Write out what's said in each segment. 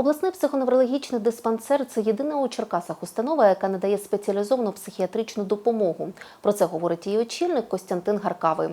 Обласний психоневрологічний диспансер це єдина у Черкасах установа, яка надає спеціалізовану психіатричну допомогу. Про це говорить її очільник Костянтин Гаркавий.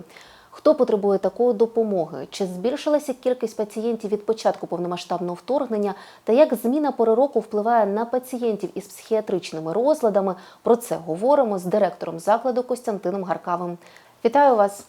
Хто потребує такої допомоги? Чи збільшилася кількість пацієнтів від початку повномасштабного вторгнення? Та як зміна пори року впливає на пацієнтів із психіатричними розладами? Про це говоримо з директором закладу Костянтином Гаркавим. Вітаю вас!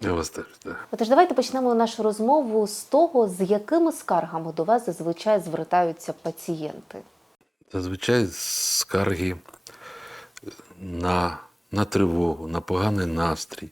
Я вас теж вітаю. Отож, давайте почнемо нашу розмову з того, з якими скаргами до вас зазвичай звертаються пацієнти. Зазвичай скарги на, на тривогу, на поганий настрій,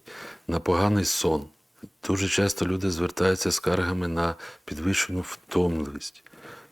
на поганий сон. Дуже часто люди звертаються скаргами на підвищену втомливість,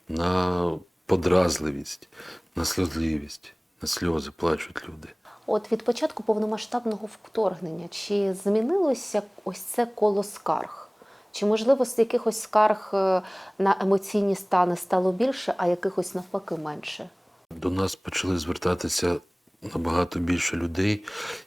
на подразливість, на сльозливість, на сльози плачуть люди. От від початку повномасштабного вторгнення чи змінилося ось це коло скарг? Чи можливо з якихось скарг е, на емоційні стани стало більше, а якихось навпаки менше? До нас почали звертатися набагато більше людей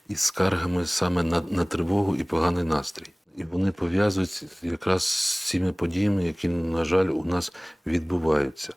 із скаргами саме на, на тривогу і поганий настрій. І вони пов'язують якраз з цими подіями, які, на жаль, у нас відбуваються.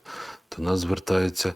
До нас звертаються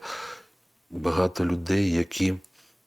багато людей, які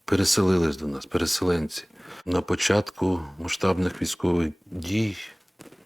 переселились до нас, переселенці. На початку масштабних військових дій,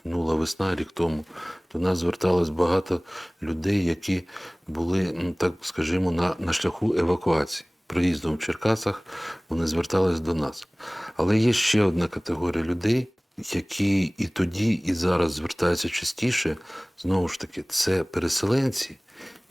минула весна, рік тому, до нас зверталось багато людей, які були, так скажімо, на, на шляху евакуації. Приїздом в Черкасах вони звертались до нас. Але є ще одна категорія людей, які і тоді, і зараз звертаються частіше. Знову ж таки, це переселенці,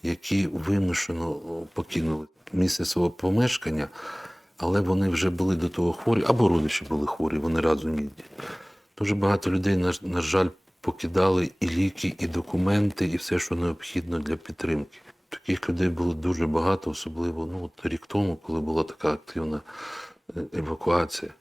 які вимушено покинули місце свого помешкання, але вони вже були до того хворі, або родичі були хворі, вони разом їздять. Дуже багато людей, на, на жаль, покидали і ліки, і документи, і все, що необхідно для підтримки. Таких людей було дуже багато, особливо ну, от рік тому, коли була така активна е, евакуація.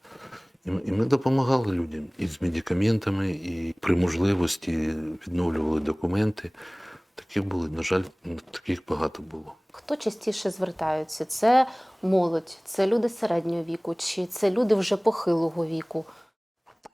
І ми- допомагали людям і з медикаментами, і при можливості відновлювали документи. Такі були, на жаль, таких багато було. Хто частіше звертаються? Це молодь, це люди середнього віку, чи це люди вже похилого віку?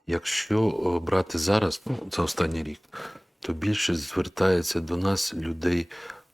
Якщо брати зараз, ну, за останній рік, то більше звертається до нас людей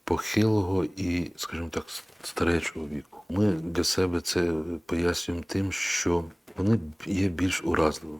похилого і, скажімо так, старечого віку. Ми для себе це пояснюємо тим, що вони є більш уразливими.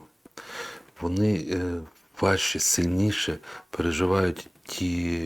Вони е, важче, сильніше переживають ті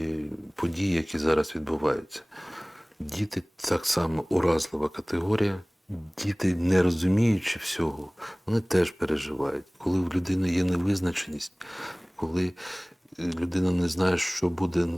події, які зараз відбуваються. Діти так само уразлива категорія. Діти, не розуміючи всього, вони теж переживають. Коли в людини є невизначеність, коли е, людина не знає, що буде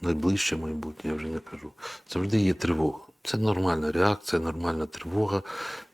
найближче майбутнє, я вже не кажу, завжди є тривога. Це нормальна реакція, нормальна тривога.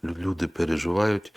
Люди переживають.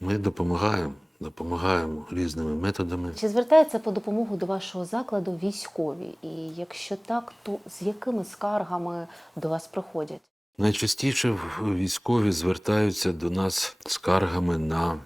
Ми допомагаємо, допомагаємо різними методами. Чи звертаються по допомогу до вашого закладу військові? І якщо так, то з якими скаргами до вас приходять? Найчастіше військові звертаються до нас скаргами на,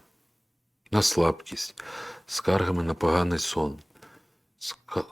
на слабкість, скаргами на поганий сон,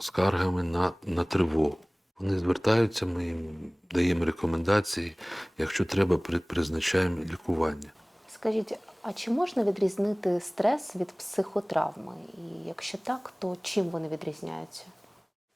скаргами на, на тривогу. Вони звертаються, ми їм даємо рекомендації. Якщо треба, призначаємо лікування. Скажіть, а чи можна відрізнити стрес від психотравми? І якщо так, то чим вони відрізняються?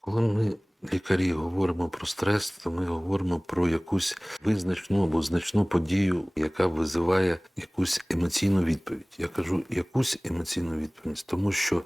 Коли ми, лікарі, говоримо про стрес, то ми говоримо про якусь визначну або значну подію, яка визиває якусь емоційну відповідь. Я кажу якусь емоційну відповідь, тому що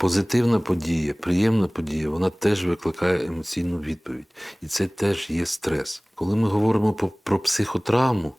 позитивна подія, приємна подія, вона теж викликає емоційну відповідь. І це теж є стрес. Коли ми говоримо про, психотравму,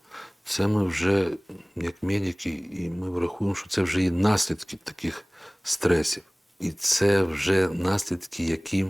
це ми вже, як медики, і ми врахуємо, що це вже є наслідки таких стресів. І це вже наслідки, які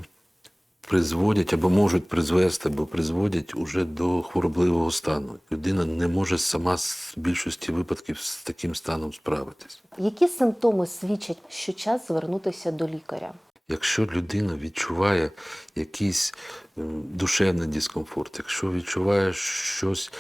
призводять або можуть призвести, або призводять уже до хворобливого стану. Людина не може сама з більшості випадків з таким станом справитись. Які симптоми свідчать, що час звернутися до лікаря? Якщо людина відчуває якийсь ем, душевний дискомфорт, якщо відчуває щось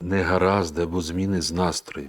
негаразде або зміни з настрою,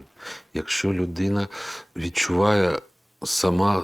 якщо людина відчуває сама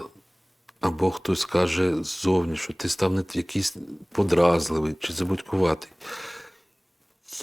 або хтось каже ззовні, що ти став не якийсь подразливий чи забудькуватий,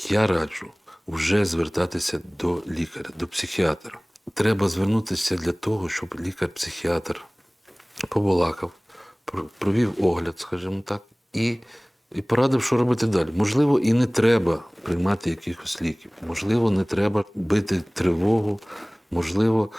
я раджу вже звертатися до лікаря, до психіатра. Треба звернутися для того, щоб лікар-психіатр побалакав, провів огляд, скажімо так, і і порадив, що робити далі. Можливо, і не треба приймати якихось ліків. Можливо, не треба бити тривогу, можливо,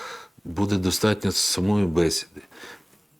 буде достатньо самої бесіди.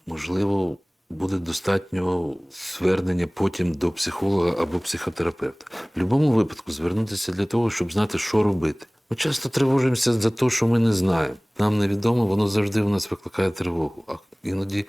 Можливо, буде достатньо звернення потім до психолога або психотерапевта. В будь-якому випадку звернутися для того, щоб знати, що робити. Ми часто тривожимося за те, що ми не знаємо. Нам невідомо, воно завжди в нас викликає тривогу. А іноді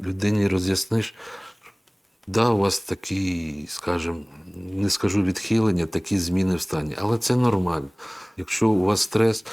людині роз'ясниш, да, у вас такі, скажімо, не скажу відхилення, такі зміни в стані. Але це нормально. Якщо у вас стрес,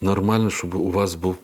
нормально, щоб у вас був,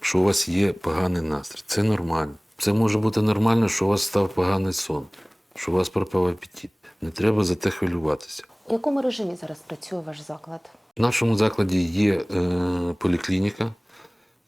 що у вас є поганий настрій. Це нормально. Це може бути нормально, що у вас став поганий сон, що у вас пропав апетит. Не треба за те хвилюватися. У якому режимі зараз працює ваш заклад? В нашому закладі є е, поліклініка,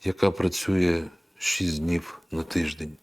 яка працює 6 днів на тиждень.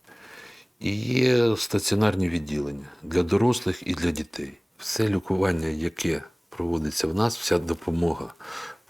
І є стаціонарні відділення для дорослих і для дітей. Все лікування, яке проводиться в нас, вся допомога,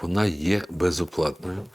вона є безоплатною.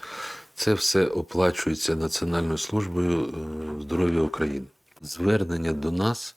Це все оплачується Національною службою е, здоров'я України. Звернення до нас,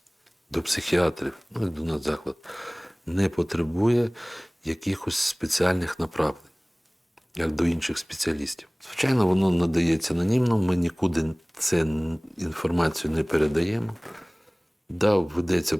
до психіатрів, ну і до нас заклад, не потребує якихось спеціальних направлень, як до інших спеціалістів. Звичайно, воно надається анонімно, ми нікуди цю інформацію не передаємо. Да, ведеться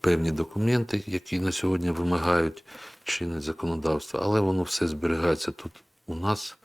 певні документи, які на сьогодні вимагають чинне законодавство, але воно все зберігається тут у нас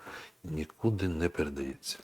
нікуди не передається.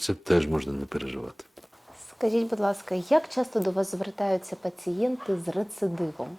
Це теж можна не переживати. Скажіть, будь ласка, як часто до вас звертаються пацієнти з рецидивом?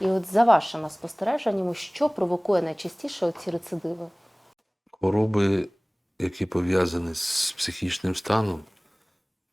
І от за вашими спостереженнями, що провокує найчастіше ці рецидиви? Хвороби, які пов'язані з психічним станом,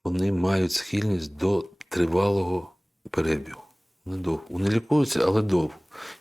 вони мають схильність до тривалого перебігу. Вони довго. Вони лікуються, але довго.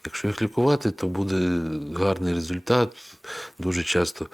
Якщо їх лікувати, то буде гарний результат. Дуже часто,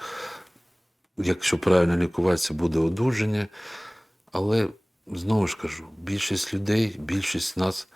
якщо правильно лікуватися, буде одужання. Але знову ж кажу, більшість людей, більшість нас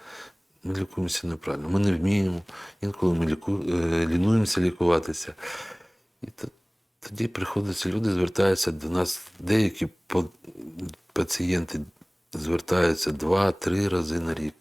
ми лікуємося неправильно. Ми не вміємо, інколи ми ліку... е, лінуємося лікуватися. І тоді приходиться, люди звертаються до нас. Деякі пацієнти звертаються два-три рази на рік.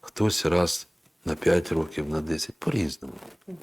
Хтось раз на 5 років, на 10, по-різному.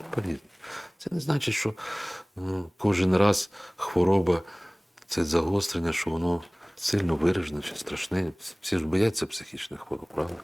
по-різному. Це не значить, що ну, кожен раз хвороба це загострення, що воно сильно виражене чи страшне. Всі ж бояться психічних хвороб, правда?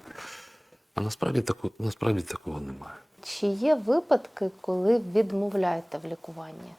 А насправді, тако, насправді такого немає. Чи є випадки, коли відмовляєте в лікуванні?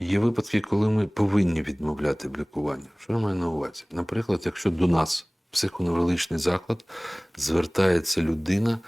Є випадки, коли ми повинні відмовляти в лікуванні. Що я маю на увазі? Наприклад, якщо до нас в психоневрологічний заклад звертається людина,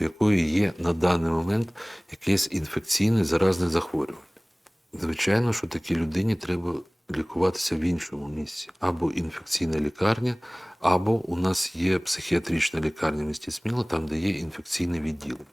у якої є на даний момент якесь інфекційне заразне захворювання. Звичайно, що такій людині треба лікуватися в іншому місці. Або інфекційна лікарня, або у нас є психіатрична лікарня в місті Сміло, там, де є інфекційне відділення.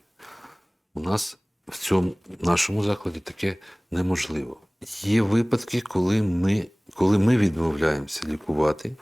У нас в цьому нашому закладі таке неможливо. Є випадки, коли ми, коли ми відмовляємося лікувати.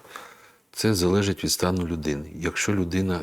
Це залежить від стану людини. Якщо людина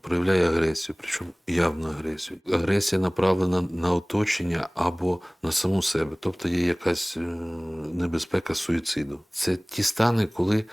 проявляє агресію, причому явну агресію, агресія направлена на оточення або на саму себе, тобто є якась е, небезпека суїциду. Це ті стани, коли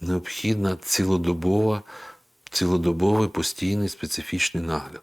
необхідна цілодобова, цілодобовий постійний специфічний нагляд.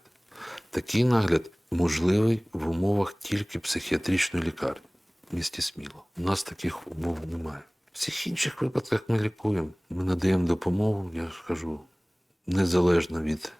Такий нагляд можливий в умовах тільки психіатричної лікарні місті Сміло. У нас таких умов немає. В всіх інших випадках ми лікуємо. Ми надаємо допомогу, я ж кажу, незалежно від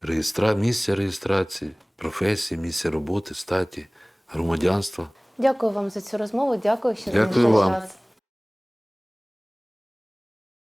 реєстра... місця реєстрації, професії, місця роботи, статі, громадянства. Дякую вам за цю розмову. Дякую, що Дякую вам. час.